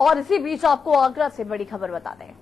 और इसी बीच आपको आगरा से बड़ी खबर बता दें।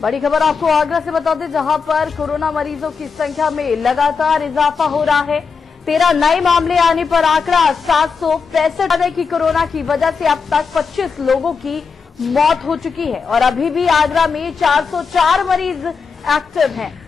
बड़ी खबर आपको आगरा से बता दें, जहाँ पर कोरोना मरीजों की संख्या में लगातार इजाफा हो रहा है। तेरह नए मामले आने पर आंकड़ा सात सौ पैंसठ की कोरोना की वजह से अब तक 25 लोगों की मौत हो चुकी है और अभी भी आगरा में 404 मरीज़ एक्टिव हैं।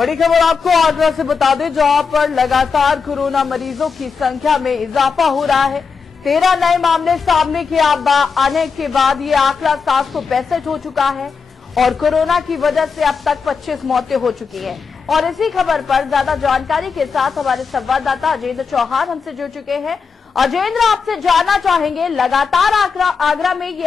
बड़ी खबर आपको आगरा से बता दें, जहाँ पर लगातार कोरोना मरीजों की संख्या में इजाफा हो रहा है। तेरह नए मामले सामने के आने के बाद ये आंकड़ा सात सौ पैंसठ हो चुका है और कोरोना की वजह से अब तक 25 मौतें हो चुकी हैं। और इसी खबर पर ज़्यादा जानकारी के साथ हमारे संवाददाता अजेंद्र चौहान हमसे जुड़ चुके हैं। अजेंद्र आपसे जानना चाहेंगे, लगातार आगरा में ये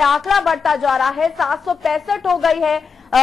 आंकड़ा बढ़ता जा रहा है, सात सौ पैंसठ हो गई है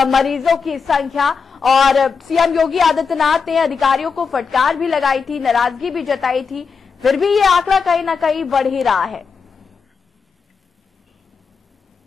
मरीजों की संख्या। और सीएम योगी आदित्यनाथ ने अधिकारियों को फटकार भी लगाई थी, नाराज़गी भी जताई थी, फिर भी ये आंकड़ा कहीं ना कहीं बढ़ ही रहा है।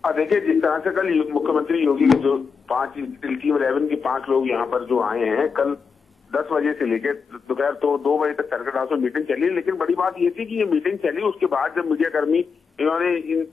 देखिए, जिस तरह से कल मुख्यमंत्री योगी के जो पाँच टीम, इलेवन के पाँच लोग यहाँ पर जो आए हैं, कल दस बजे से लेकर दोपहर तो दो बजे तक सर्किट हाउस में मीटिंग चली, लेकिन बड़ी बात ये थी कि ये मीटिंग चली, उसके बाद जब मीडिया कर्मी इन्होंने इन,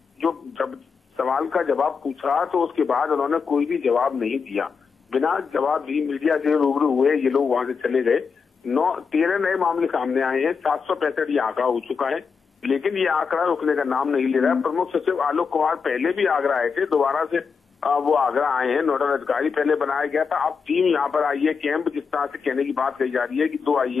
जो जब सवाल का जवाब पूछा तो उसके बाद उन्होंने कोई भी जवाब नहीं दिया। बिना जवाब दी मीडिया से रूबरू हुए ये लोग वहाँ से चले गए। नौ तेरह नए मामले सामने आए हैं। सात सौ पैंसठ ये आंकड़ा हो चुका है। लेकिन ये आंकड़ा रुकने का नाम नहीं ले रहा है। प्रमुख सचिव आलोक कुमार पहले भी आगरा आए थे। दोबारा से वो आगरा आए हैं। नोडल अधिकारी पहले बनाया गया था। अब टीम यहाँ पर आई है कैंप जिस तरह से कहने की बात कही जा रही है कि दो आई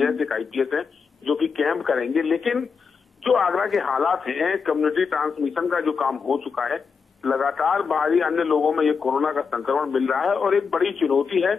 एक आईपीएस है जो कि कैंप करेंगे। लेकिन जो आगरा के हालात हैं कम्युनिटी ट्रांसमिशन का जो काम हो चुका है लगातार बाहरी अन्य लोगों में ये कोरोना का संक्रमण मिल रहा है और एक बड़ी चुनौती है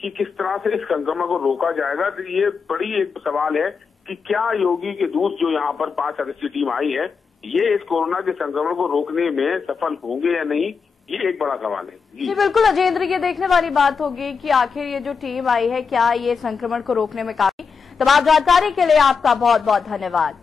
कि किस तरह से इस संक्रमण को रोका जाएगा। तो ये बड़ी एक सवाल है कि क्या योगी के दूत जो यहाँ पर पाँच सदस्यीय टीम आई है ये इस कोरोना के संक्रमण को रोकने में सफल होंगे या नहीं? ये एक बड़ा सवाल है। जी, जी बिल्कुल अजेंद्र ये देखने वाली बात होगी कि आखिर ये जो टीम आई है क्या ये संक्रमण को रोकने में काफ़ी तमाम जानकारी के लिए आपका बहुत बहुत धन्यवाद।